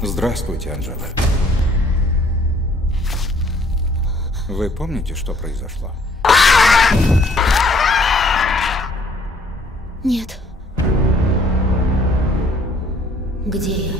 Здравствуйте, Анжела. Вы помните, что произошло? Нет. Где я?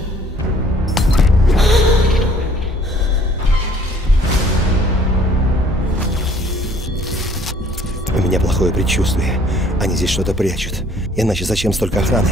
У меня плохое предчувствие. Они здесь что-то прячут. Иначе зачем столько охраны?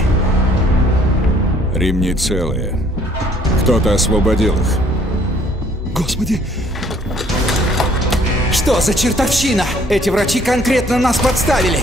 Римни целые. Кто-то освободил их. Господи! Что за чертовщина? Эти врачи конкретно нас подставили.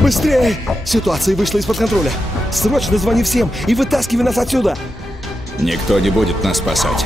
Быстрее! Ситуация вышла из-под контроля. Срочно звони всем и вытаскивай нас отсюда! Никто не будет нас спасать.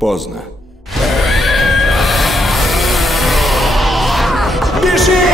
Поздно. Бежим!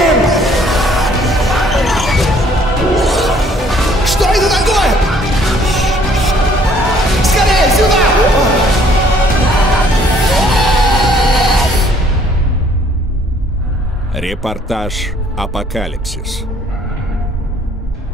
Репортаж «Апокалипсис».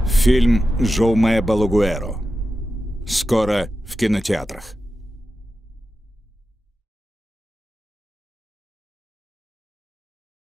Фильм Жоуме Балугуэро. Скоро в кинотеатрах.